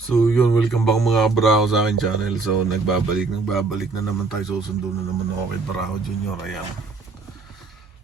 So yun, welcome back mga Braho sa akin channel. So nagbabalik, nagbabalik na naman tayo. Susundo na naman ako kay Braho Junior. Ayan.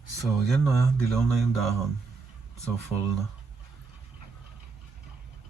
So yan na, dilaw na yung dahon. So fall na.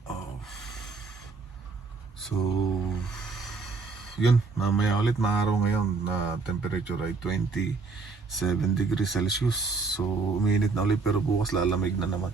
Oh. So yun, mamaya ulit maaraw ngayon na temperature ay 27 degrees Celsius. So umiinit na ulit pero bukas lalamig na naman.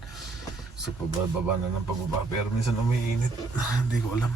So pababa na ng pababa pero minsan umiinit. Hindi ko alam.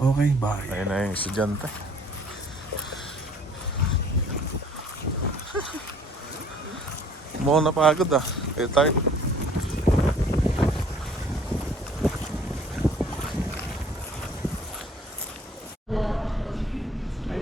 Okay, bye. Ayun na yung estudyante. Mukhang napagod ah. Kaya tayo.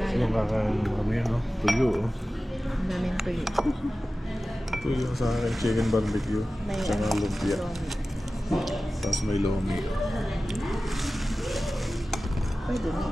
Sino kakain kami no? Tuyo oh. Ang daming tuyo. Tuyo sa akin, chicken barbecue. May Tsaka ano, lumpia. Tapos may lomi. Pwede na.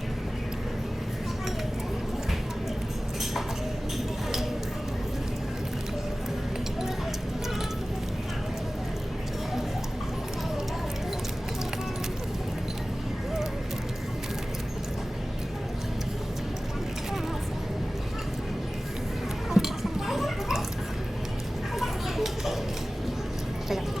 kayak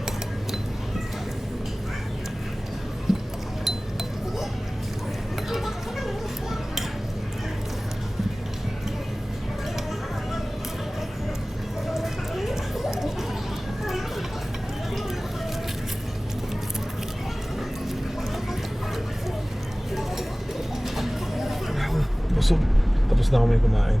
na kami kumain.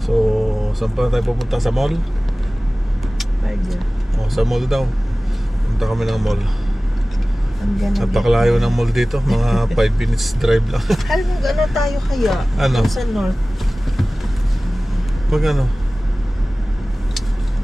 So, saan pa tayo pupunta? Sa mall? Pwede. O, sa mall daw. Punta kami ng mall. Napakalayo ng mall dito. Mga 5 minutes drive lang. Alam mo, ano tayo kaya? Ano? Sa north. Pag ano?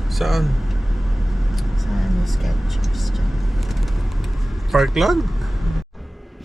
Saan? Sa ano, Skechers. dyan. Parkland?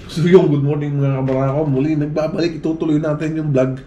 So yung good morning mga kabarako, muli nagbabalik, itutuloy natin yung vlog.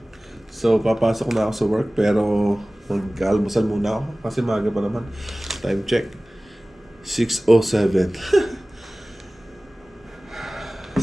So papasok na ako sa work pero mag-almusal muna ako kasi maaga pa naman. Time check. 6.07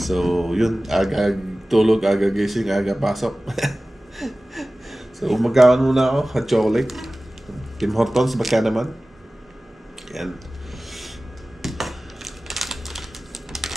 So yun, aga tulog, aga gising, aga pasok. so magkakan muna ako, hot chocolate. Tim Hortons, baka naman. Yan.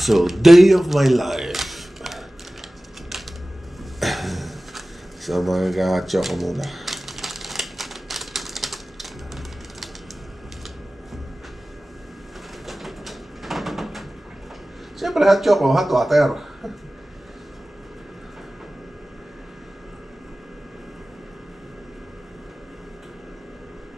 So, day of my life. So, magkakatso ko muna. Siyempre, hot choco, hot water.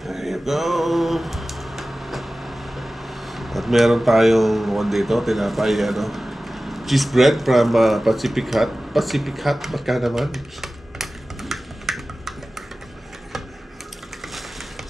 There you go. At meron tayong one dito, tinapay, ano, cheese bread from uh, Pacific Hut. Pacific Hut, baka naman.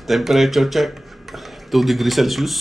Temperature check, 2 degrees Celsius.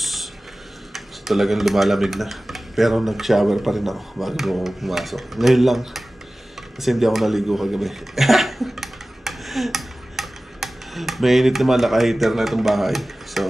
So talagang lumalamig na. Pero nag-shower pa rin ako bago pumasok. Ngayon lang. Kasi hindi ako naligo kagabi. Mainit naman naka-heater na itong bahay. So,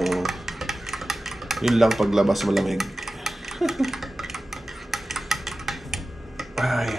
yun lang paglabas malamig. Ay.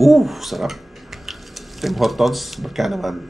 Uh, sarap. Tim Hortons, baka naman.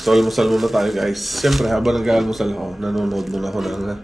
So, almusal muna tayo guys. Siyempre, habang nag-almusal ako, nanonood muna ako ng ah,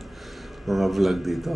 mga vlog dito.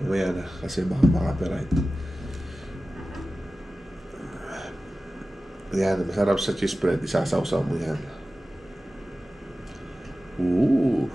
Umaya na, kasi baka makapiright. Yan, masarap sa cheese bread. Isasawsaw mo yan. Ooh.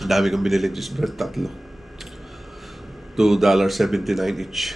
Dami kong binili cheese bread, tatlo. $2.79 each.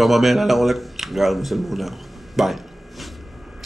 So mamaya na lang ulit. Gaalmusal muna ako. Bye.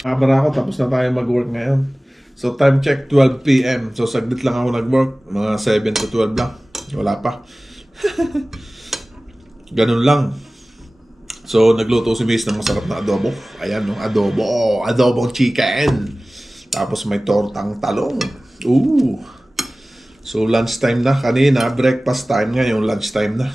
Abara ako, tapos na tayo mag-work ngayon. So time check, 12 p.m. So saglit lang ako nag-work. Mga 7 to 12 lang. Wala pa. Ganun lang. So, nagluto si Miss ng masarap na adobo. Ayan, no? Adobo. Oh, adobong chicken. Tapos may tortang talong. Ooh. So, lunchtime na. Kanina, breakfast time. Ngayon, lunchtime na.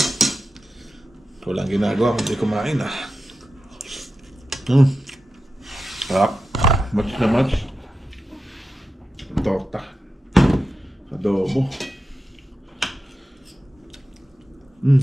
Walang ginagawa kundi kumain ah. Hmm. Sarap. Much na much. Torta. Adobo. Hmm.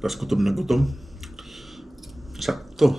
Tapos gutom na gutom. Sakto.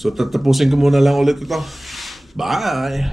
So, tatapusin ko muna lang ulit ito. Bye!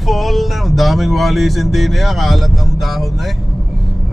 Fall na. Ang daming walisin din eh. Kalat ang dahon na eh.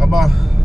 Aba.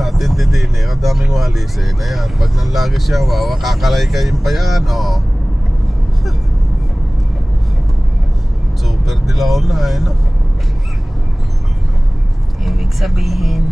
Atin din din eh. Ang daming walisin. Ayan. Pag nanlagi siya, wawa, kakalay kayo pa yan. Oh. Super dilaw na eh. No? Ibig sabihin,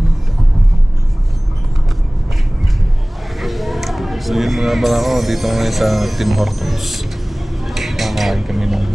So yun mga bala ko, dito ngayon sa Tim Hortons. Kakain kami ng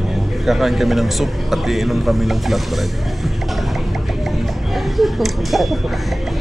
kakain kami ng soup at iinom kami ng flatbread.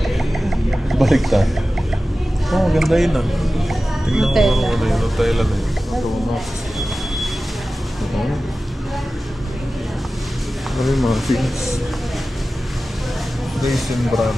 Baliktad. Oh, ganda yun ah. Tingnan mo Nutella. ano ano yun, Nutella na yun. Donut. Oo. Ano yung mga things? Raisin bran.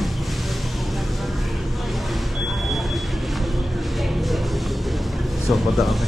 So, madami.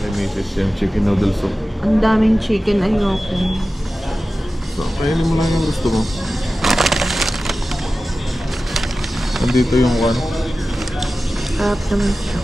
May misis yung chicken noodle soup. ang daming chicken ayoko. So, kainin mo lang yung gusto mo. Nandito yung one. Sarap naman siya.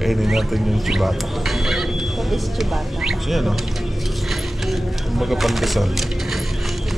Kainin natin yung chibata. What is chibata? Siya, no? Kumbaga pandesal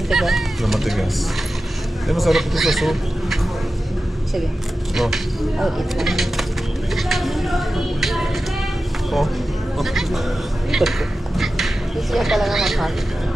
Diba? na matigas. Eh, masarap ito sa soup. Sige. No? I'll eat one. Oh. Gusto niya talaga mag-honey.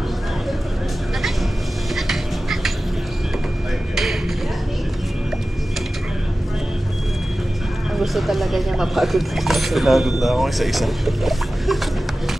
Gusto talaga niya mapagod Pinagod na ako isa-isa.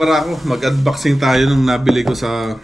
Para ako, mag-unboxing tayo nung nabili ko sa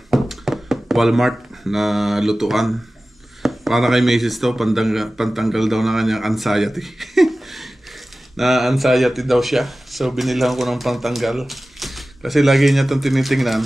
Walmart na lutuan. Para kay Macy's to, pandang, pantanggal daw na kanyang anxiety. na anxiety daw siya. So binilhan ko ng pantanggal. Kasi lagi niya itong tinitingnan.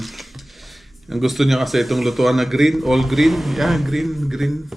Ang gusto niya kasi itong lutuan na green, all green. Yeah, green, green.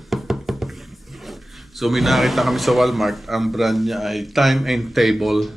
So may nakita kami sa Walmart. Ang brand niya ay Time and Table.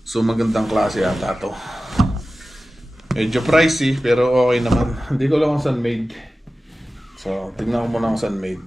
So magandang klase ata to. Medyo pricey pero okay naman. Hindi ko lang kung saan made. So tingnan ko muna kung saan made.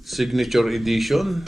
Signature edition.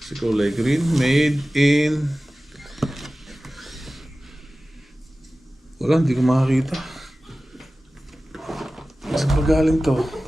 Kasi kulay green. Made in... Wala, hindi ko makakita. Saan pa galing to?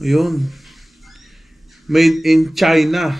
Ayun. Made in China.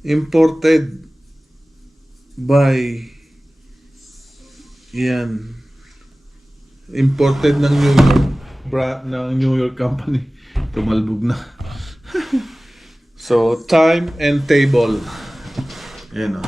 Imported by yan. Imported ng New York bra ng New York company. Tumalbog na. So time and table. Yan o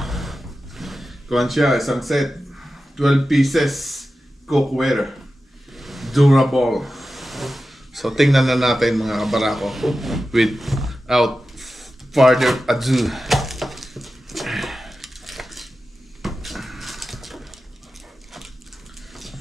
kuhan siya isang set. 12 pieces cookware. Durable so tingnan na natin mga kabarako without further ado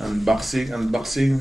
Unboxing, unboxing.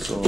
So,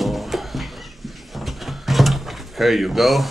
here you go.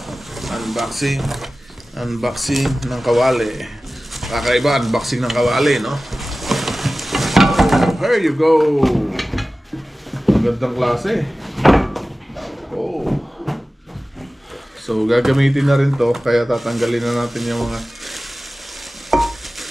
Unboxing. Unboxing ng kawali. Kakaiba, unboxing ng kawali, no? Here you go. Ang gandang klase. Oh. So, gagamitin na rin to, kaya tatanggalin na natin yung mga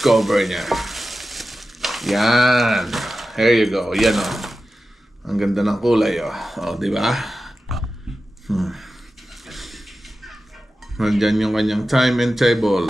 cover niya. Yan. Here you go. Yan oh. Ang ganda ng kulay oh. Oh, di ba? Hmm. Nandyan yung kanyang time and table.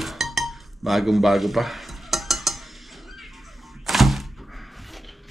Bagong bago pa.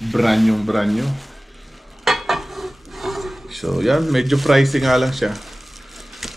Brand new. So, yan. Medyo pricey nga lang siya.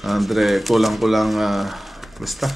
Andre, kulang-kulang, ah, basta.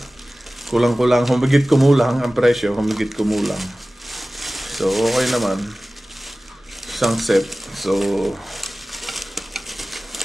Kulang-kulang, humigit kumulang ang presyo, humigit kumulang. So, okay naman. Isang set. So,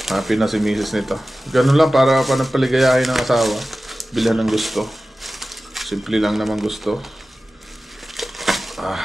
happy na si Mrs. nito. Ganun lang para panapaligayahin ng asawa. Bilhan ng gusto. Simple lang naman gusto. Ah.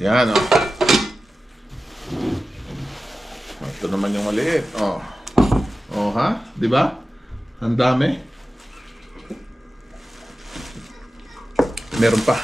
Yan, oh. Ito naman yung maliit. Oh. Oh, ha? Di ba? Ang dami. Meron pa.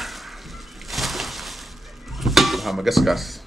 Baka magasgas.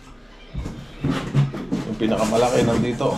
Yung pinakamalaki nandito.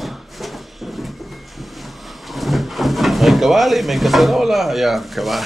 May kawali, may kasarola. Ayan, kawa.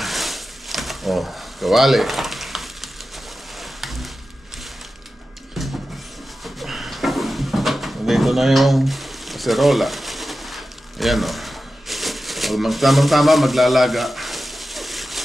Oh, kawali. Nandito na yung kaserola. Ayan o. Pag magtamang-tama, maglalaga.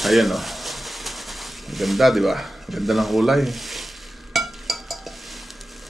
Ayan o. Ang Ganda, di ba? Ang Ganda ng kulay.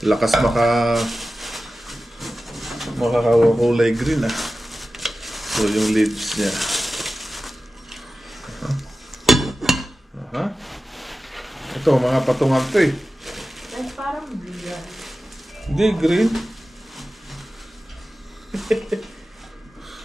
Lakas maka makakakulay green ah. So yung leaves niya. Aha. Aha. Ito, mga patungan to eh. Ay, parang blue Hindi, green.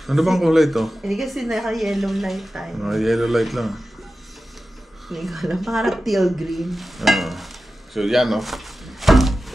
Ano bang kulay ito? Hindi kasi naka-yellow light tayo. Mga yellow light lang. Hindi ko alam. Parang teal green. Ah. So yan no.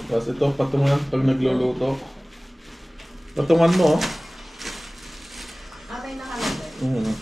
Tapos ito patungan pag nagluluto. Patungan mo. oh. Ah, may nakalagay. Mm.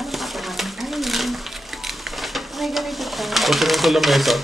Ano pa ito? Ay. Okay, ganito to. Patungan sa lamesa.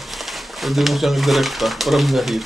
Hindi mo siyang direkta. Parang gahit.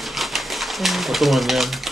Patungan yan.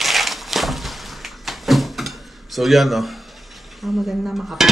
So yan no. Ah, maganda makapal.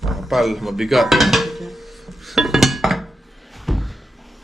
Makapal, mabigat.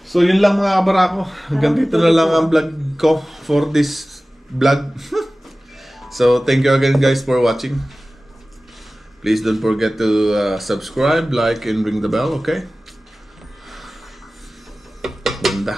So yun lang mga kabarako. Hanggang dito na lang ang vlog ko for this vlog. so thank you again guys for watching. Please don't forget to uh, subscribe, like, and ring the bell, okay? Ganda.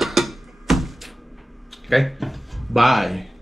Okay? Bye!